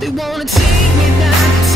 They wanna take me back